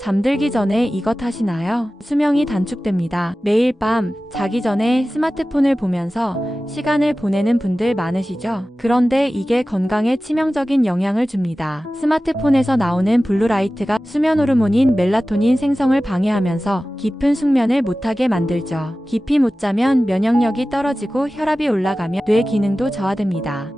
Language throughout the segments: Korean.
잠들기 전에 이것 하시나요? 수명이 단축됩니다. 매일 밤 자기 전에 스마트폰을 보면서 시간을 보내는 분들 많으시죠? 그런데 이게 건강에 치명적인 영향을 줍니다. 스마트폰에서 나오는 블루라이트가 수면 호르몬인 멜라토닌 생성을 방해하면서 깊은 숙면을 못하게 만들죠. 깊이 못 자면 면역력이 떨어지고 혈압이 올라가며 뇌 기능도 저하됩니다.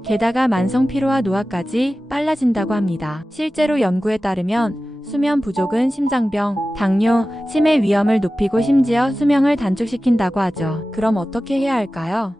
게다가 만성 피로와 노화까지 빨라진다고 합니다. 실제로 연구에 따르면 수면 부족은 심장병, 당뇨, 치매 위험을 높이고 심지어 수명을 단축시킨다고 하죠. 그럼 어떻게 해야 할까요?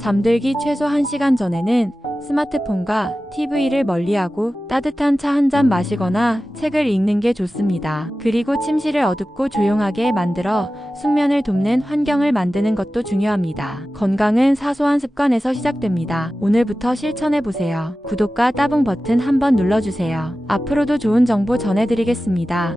잠들기 최소 1시간 전에는 스마트폰과 TV를 멀리하고 따뜻한 차 한 잔 마시거나 책을 읽는 게 좋습니다. 그리고 침실을 어둡고 조용하게 만들어 숙면을 돕는 환경을 만드는 것도 중요합니다. 건강은 사소한 습관에서 시작됩니다. 오늘부터 실천해 보세요. 구독과 따봉 버튼 한번 눌러주세요. 앞으로도 좋은 정보 전해드리겠습니다.